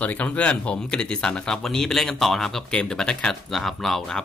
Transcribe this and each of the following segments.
สวัสดีครับเพื่อนๆผมกฤติสันนะครับ วันนี้ไปเล่นกันต่อนะครับกับเกม The Battle Cat นะครับเรานะครับ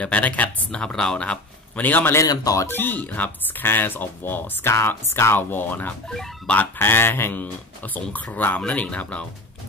The Battle Cats นะครับเรานะครับ วันนี้ก็มาเล่นกันต่อที่นะครับ Scars of War Scar Scar War นะครับ บาดแผลแห่งสงครามนั่นเองนะครับเรา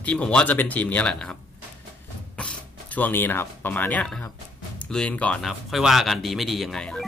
ทีมผมว่าจะเป็นทีมนี้แหละนะครับ ช่วงนี้นะครับ ประมาณเนี้ยนะครับลุยกันก่อนนะครับ ค่อยว่ากันดีไม่ดียังไงนะ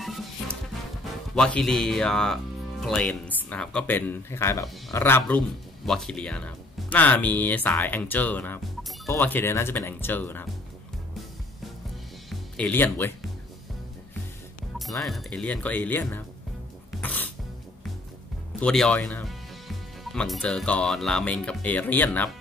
วาคิเลียเพลนส์นะครับ ก็เป็นคล้ายๆแบบราบรุ่มวาคิเลียนะครับ น่ามีสายแองเจิลนะครับ เพราะว่าเคเลียน่าจะเป็นแองเจิลนะครับ เอเลียนเว้ยไล่นะครับเอเลียนก็เอเลียนนะครับ ตัวเดียวเองนะครับมังเจอก่อนราเมงกับเอเลียนนะครับ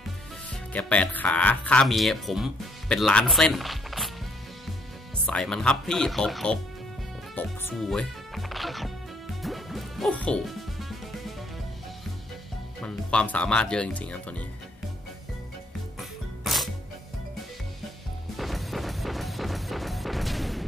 แกแปดขาข้ามีผมเป็นล้านเส้น ใส่มันครับพี่ตบตบตบสู้เว้ย โอ้โห มันความสามารถเยอะจริงๆครับตัวนี้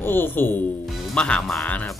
โอ้โห มหาหมานะครับ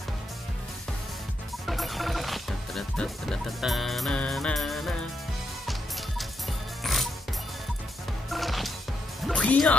เพี้ย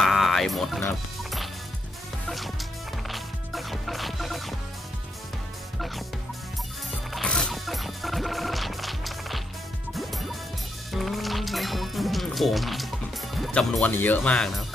ตายหมดนะครับ โหจำนวนเยอะมากนะครับ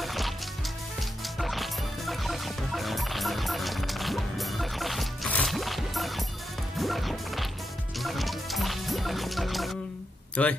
เฮ้ย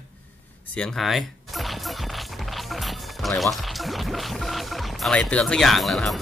เสียงหาย อะไรวะ อะไรเตือนสักอย่างแล้วนะครับ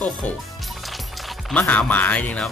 โอ้โหมหาหมาจริงนะ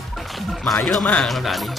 หมาเยอะมากนะด่านนี้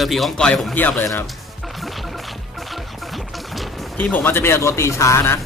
อผีกองกอยผมเพียบเลยนะครับ ที่ผมอาจจะเป็นตัวตีช้านะ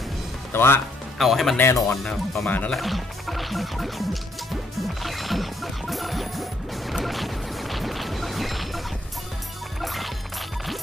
แต่ว่าเอาให้มันแน่นอนนะครับ ประมาณนั้นแหละ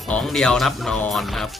ของเดียวนับนอนครับ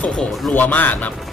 โอ้โหรัวมากนะครับ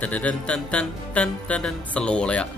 ต้นต้นต้นต้นต้นต้นต้นสโลเลยอะ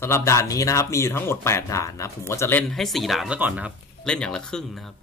สำหรับด่านนี้นะครับ มีอยู่ทั้งหมด 8 ด่านนะผมว่าจะเล่นให้ 4 ด่านซะก่อนนะครับ เล่นอย่างละครึ่งนะครับ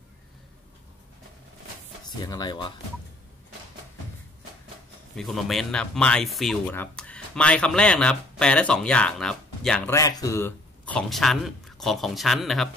เสียงอะไรวะ มีคนมาเม้นนะครับ my feel นะครับ my คำแรกนะครับ แปลได้ 2 อย่างนะครับ อย่างแรกคือของชั้นของของชั้นนะครับ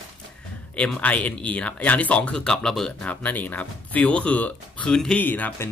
M I N E นะครับ อย่างที่ 2 คือกับระเบิดนะครับ นั่นเองนะครับฟิลก็คือพื้นที่นะครับเป็น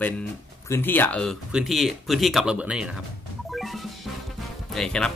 เป็นพื้นที่อะเออพื้นที่พื้นที่กับระเบิดนั่นเองนะครับเอ้แค่นับ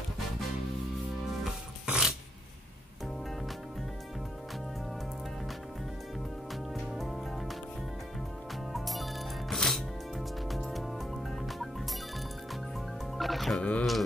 เออ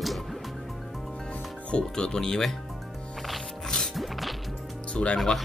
โหเจอตัวนี้เว้ยสู้ได้ไหมวะ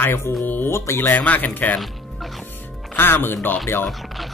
ายโหตีแรงมากแคนแคนห้าหมื่นดอกเดียว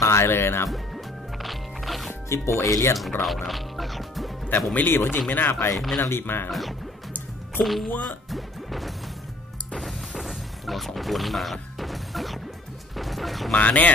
ตายเลยนะครับฮิปโปเอเลียนของเรานะครับ แต่ผมไม่รีบหรอกจริงๆไม่น่าไปไม่น่ารีบมากนะครับพัวตัวสองตัวนี้มา มาแน่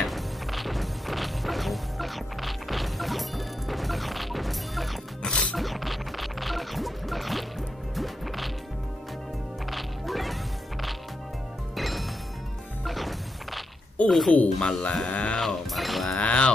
อ้โหมาแล้วมาแล้ว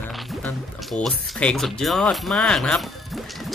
ตันตันโอ้โหเพลงสุดยอดมากนะครับ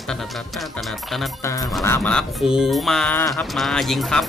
ตันตันตันตันตันตันตันมาแล้วมาแล้วโอ้โหมาครับมายิงครับ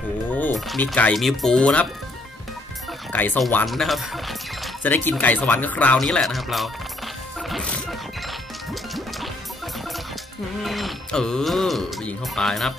โอ้มีไก่มีปูนะครับ ไก่สวรรค์นะครับ จะได้กินไก่สวรรค์ก็คราวนี้แหละนะครับเราเออยิงเข้าไปนะครับ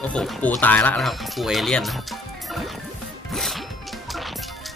โอ้โห ปูตายแล้วนะครับ ปูเอเลี่ยนนะ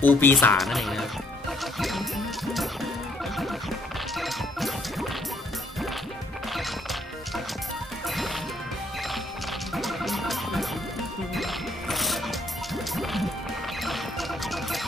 ปูปีศาจนั่นเองนะครับ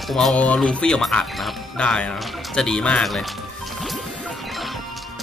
ผมเอาลูฟี่ออกมาอัดนะครับ ได้นะจะดีมากเลย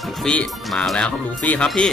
ลูฟี่ มาแล้วครับลูฟี่ครับพี่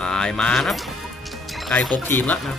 ตายมานะครับใกล้ครบทีมแล้วนะ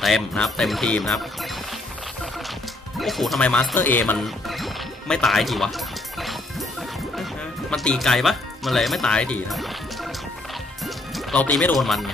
เต็มนะครับเต็มทีมนะครับโอ้โหทำไม Master A มันไม่ตายทีวะ มันตีไกลปะมันเลยไม่ตายทีนะ เราตีไม่โดนมันไง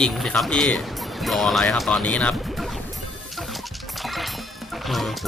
ยิงสิครับพี่รออะไรครับตอนนี้นะครับโอ้โห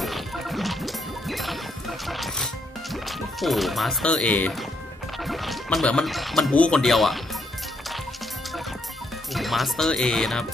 โอ้โห Master A มันเหมือนมันมันบู๊คนเดียวอะโอ้ Master Aนะครับ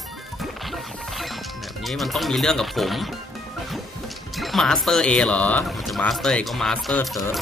แบบนี้มันต้องมีเรื่องกับผม Master A เหรอ มันจะ Master A ก็ Master เถอะ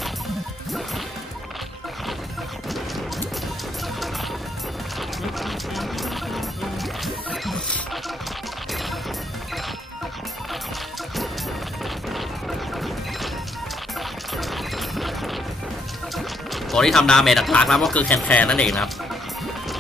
ตัวที่ทำ damage หลักๆแล้วก็คือแคนแคนนั่นเองนะครับ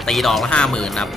ตีดอกละห้าหมื่นนะครับ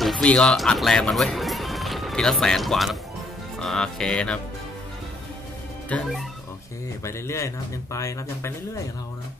ลูฟี่ก็อัดแรงมันเว้ย ทีละแสนกว่านะโอเคนะครับเดินโอเค ไปเรื่อยๆนะครับ ยังไปนะครับยังไปเรื่อยๆเรานะ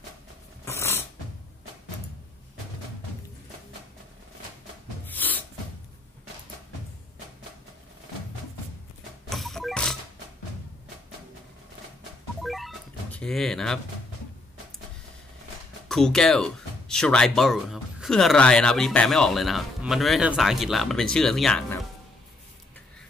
คูเกลชไรเบอร์ครับคืออะไรนะครับอันนี้แปลไม่ออกเลยนะครับ มันไม่ใช่ภาษาอังกฤษแล้วมันเป็นชื่ออะไรสักอย่างนะครับ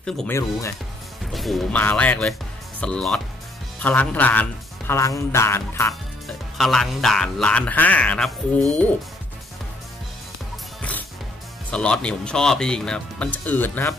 ซึ่งผมไม่รู้ไง โอ้โห มาแรกเลย สล็อต พลังด่าน พลังด่านทักพลังด่านล้านห้านะครับโอ้สล็อตนี่ผมชอบจริงนะครับ มันจะอืดนะครับ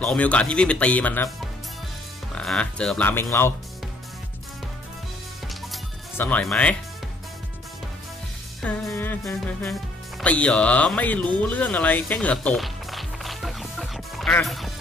เรามีโอกาสที่วิ่งไปตีมันนะครับ มา เจอกับราเมงเราสักหน่อยไหม ตีเหรอไม่รู้เรื่องอะไรแค่เหงื่อตกอะ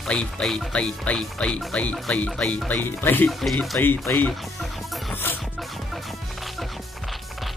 ตีตีตีตีตีตีตีตีตีตีตีตีตี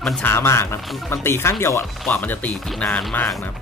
มันช้ามากนะ มันตีครั้งเดียวอะกว่ามันจะตีอีกนานมากนะ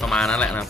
ประมาณนั้นแหละนะ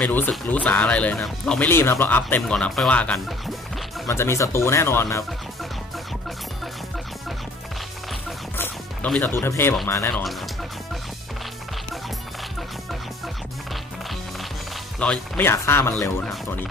ไม่รู้สึกรู้สาอะไรเลยนะเราไม่รีบนะเราอัพเต็มก่อนนะค่อยว่ากัน มันจะมีศัตรูแน่นอนนะครับต้องมีศัตรูเทพๆออกมาแน่นอนนะครับเราไม่อยากฆ่ามันเร็วนะครับตัวนี้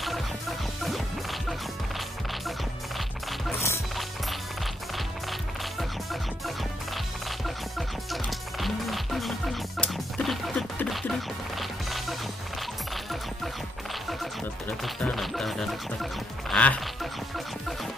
อะ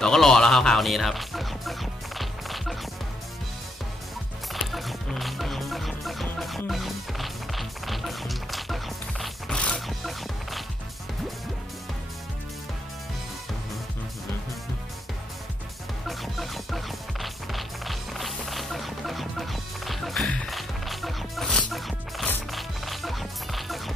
เราก็รอแล้วครับคราวนี้นะครับ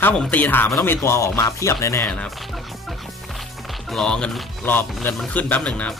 ถ้าผมตีถามมันต้องมีตัวออกมาเพียบแน่ๆนะครับ รอเงินรอเงินมันขึ้นแป๊บหนึ่งนะครับ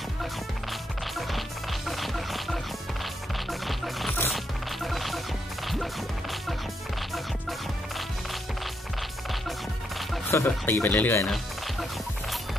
ตีไปเรื่อยๆนะ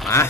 มา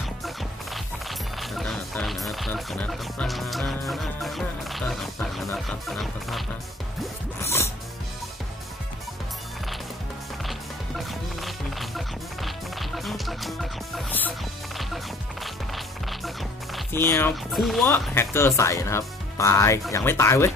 เทียพัวแฮกเกอร์ใส่นะครับ ตายยังไม่ตายเว้ย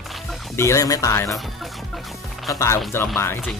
ดีแล้วยังไม่ตายนะครับ ถ้าตายผมจะลำบากจริง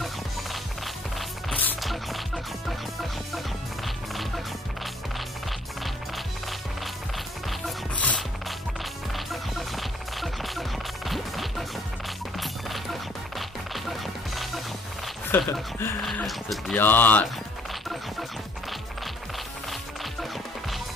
สุดยอด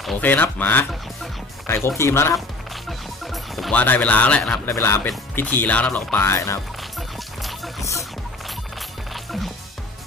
โอเคครับมาใส่ครบทีมแล้วนะครับ ผมว่าได้เวลาแล้วแหละนะครับ ได้เวลาเป็นพิธีแล้วนะครับเราปลายนะครับ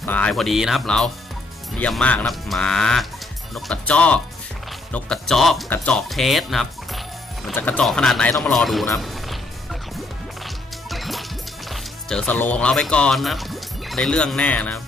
ตายพอดีนะครับเราเยี่ยมมากนะครับมานกกระจอก นกกระจอกกระจอกเทสนะครับ มันจะกระจอกขนาดไหนต้องมารอดูนะครับ เจอสโลงเราไปก่อนนะครับ ได้เรื่องแน่นะครับ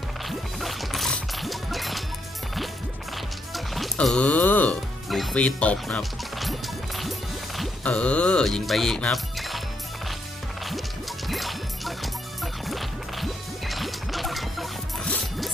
เออลูฟี่ตบนะครับ เออ ยิงไปอีกนะครับ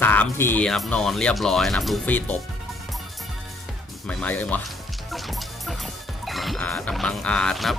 สามทีนะครับนอนเรียบร้อยนะครับลูฟี่ตบไม่มาเยอะเองวะบังอาจนะบังอาจนะครับ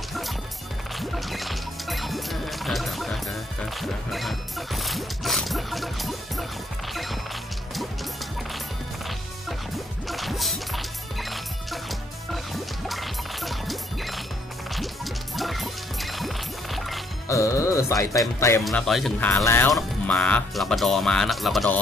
เออ ใส่เต็มเต็มนะ ตอนนี้ถึงฐานแล้วนะหมาลาบดอมานะลาบดอ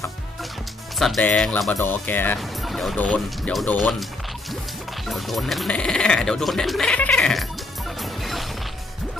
ครับแสดงลาบดอแก เดี๋ยวโดน เดี๋ยวโดน เดี๋ยวโดนแน่ๆเดี๋ยวโดนแน่ๆ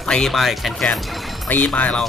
ตีไปแคนแคนตีไปเรา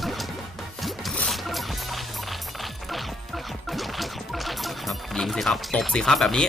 ครับยิงสิครับตบสิครับแบบนี้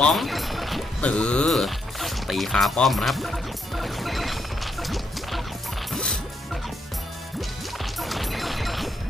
ป้องเออตีคาป้อมนะครับ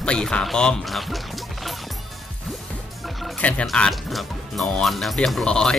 ตีขาป้อมนะครับ แคนแคนอัดนะครับ นอนนะครับเรียบร้อย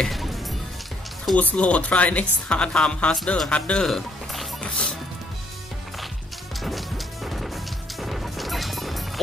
too slow try next hard time harder harder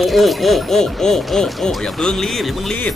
อ้โอ้โอ้โอ้โอ้โอ้โอ้อย่าเพิ่งรีบอย่าเพิ่งรีบ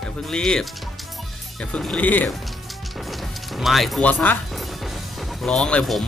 อย่าเพิ่งรีบอย่าเพิ่งรีบมาอีกตัวซะร้องเลยผม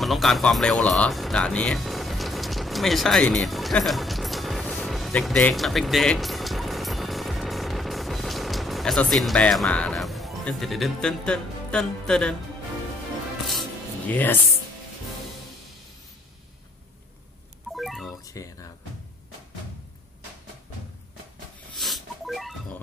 มันต้องการความเร็วเหรอด่านนี้ ไม่ใช่นี่เด็กๆนะเด็กๆ Assassin Bear มานะครับเต้นเต้นเต้นเต้นเต้นเต้นเต้น yes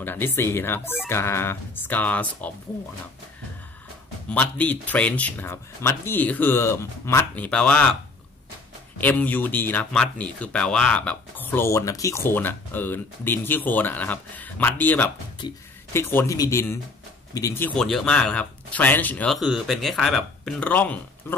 ด่านที่ 4 นะครับ Scar Scars of War นะครับ Muddy Trench นะครับ Muddy ก็คือ mud นี่แปลว่า MUD นะ mud นี่คือแปลว่าแบบโคลนนะขี้โคลนอะเออดินขี้โคลนอะนะครับ Muddy แบบที่ที่โคลนที่มีดินมีดินขี้โคลนเยอะมากนะครับ Trench ก็คือเป็นคล้ายๆแบบเป็นร่อง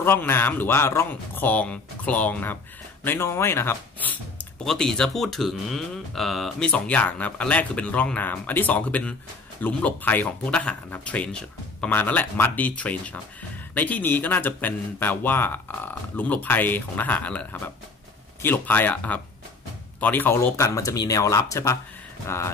ร่องน้ำหรือว่าร่องคลองคลองนะครับ น้อยๆนะครับ ปกติจะพูดถึงมี2ออย่างนะครับ อันแรกคือเป็นร่องน้ำอันที่ 2 คือเป็นหลุมหลบภัยของพวกทหารนะครับ trench ประมาณนั้นแหละ muddy trench ครับ ในที่นี้ก็น่าจะเป็นแปลว่าหลุมหลบภัยของทหารแหละครับแบบที่หลบภัยอะครับ ตอนที่เขารบกันมันจะมีแนวรับใช่ปะ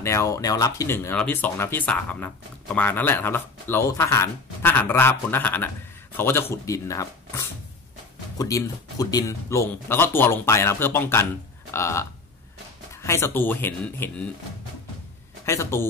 แนวแนวรับที่1แนวรับที่2แนวที่3นะประมาณนั้นแหละครับ แล้วแล้วทหารทหารราบคนทหารอะเขาก็จะขุดดินนะครับ ขุดดินขุดดินลง แล้วก็ตัวลงไปนะเพื่อป้องกัน ให้ศัตรูเห็นเห็น ให้ศัตรู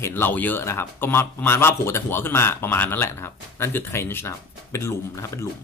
เห็นเราเยอะนะครับ ก็มาประมาณว่าโผล่แต่หัวขึ้นมาประมาณนั้นแหละนะครับ นั่นคือ trench นะครับ เป็นหลุมนะครับ เป็นหลุม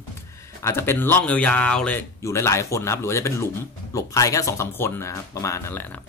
อาจจะเป็นร่องยาวๆเลยอยู่หลายๆคนนะครับ หรือว่าจะเป็นหลุมหลบภัยแค่สองสาคนนะครับ ประมาณนั้นแหละนะครับ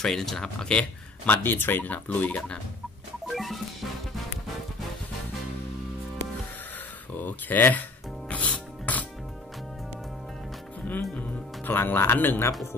trench นะครับโอเค muddy trench นะครับลุยกันนะครับโอเค พลังล้านหนึ่งนะครับ โอ้โห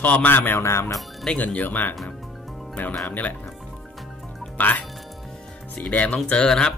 ชอบมากแมวน้ำนะครับ ได้เงินเยอะมากนะครับ แมวน้ำนี่แหละครับ ไป สีแดงต้องเจอนะครับ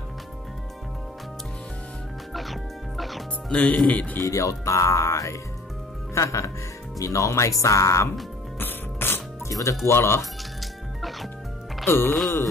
นี่ทีเดียวตาย มีน้องมาอีกสามคิดว่าจะกลัวเหรอ เออ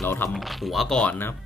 เราทำหัวก่อนนะครับ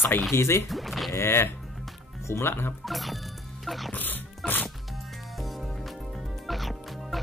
ใส่ทีสิแหมคุ้มละนะครับ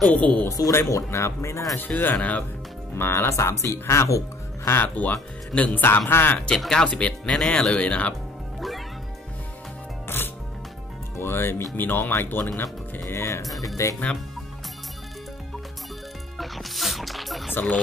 โอ้โห สู้ได้หมดนะครับ ไม่น่าเชื่อนะครับ มาละสามสี่ห้าหกห้าตัวหนึ่งสามห้าเจ็ดเก้าสิบเอ็ดแน่ ๆ เลยนะครับโอ้ยมีมีน้องมาอีกตัวหนึ่งนะโอเค เด็ก ๆ นะครับ สโล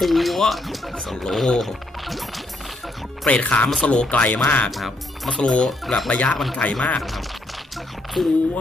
หัวสโลเปรตขามันสโลไกลมากครับมันสโลแบบระยะมันไกลมากครับหัว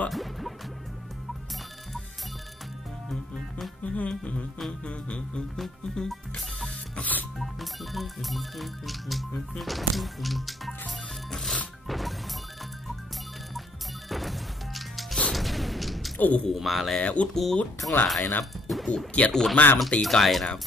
โอ้โหมาแล้ว อุดอุดทั้งหลายนะครับอุดอุดเกียดอูดมากมันตีไกลนะครับ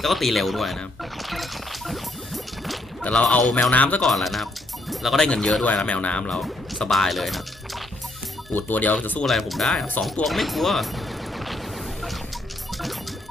แล้วก็ตีเร็วด้วยนะครับ แต่เราเอาแมวน้ำซะก่อนแหละนะครับ เราก็ได้เงินเยอะด้วยนะแมวน้ำเราสบายเลยนะอูดตัวเดียวจะสู้อะไรผมได้สองตัวไม่กลัว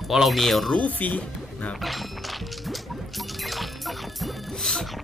เพราะเรามีรูฟีนะครับ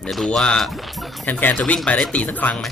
เดี๋ยวดูว่าแคนแคนจะวิ่งไปได้ตีสักครั้งไหม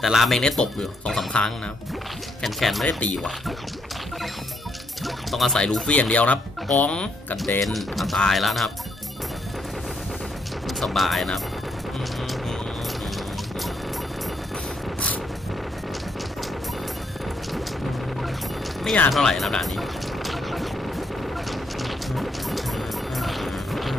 แต่ราเมงได้ตบอยู่สองสาครั้งนะครับ แคนแคนไม่ได้ตีว่ะ ต้องอาศัยลูฟี่อย่างเดียวนะครับ ป้องกระเด็นตายแล้วนะครับ สบายนะครับไม่ยากเท่าไหร่นะด่านนี้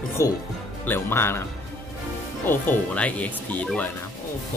โอ้โหเร็วมากนะ โอ้โหได้ EXP ด้วยนะ โอ้โห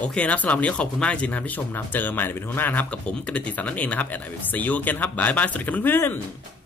โอเคนะครับสำหรับวันนี้ขอบคุณมากจริงนะครับที่ชมนะครับ เจอกันใหม่ในวิดีโอหน้านะครับ กับผมกระดิติสันนั่นเองนะครับ and I will see you again ครับ bye bye สวัสดีครับเพื่อนๆ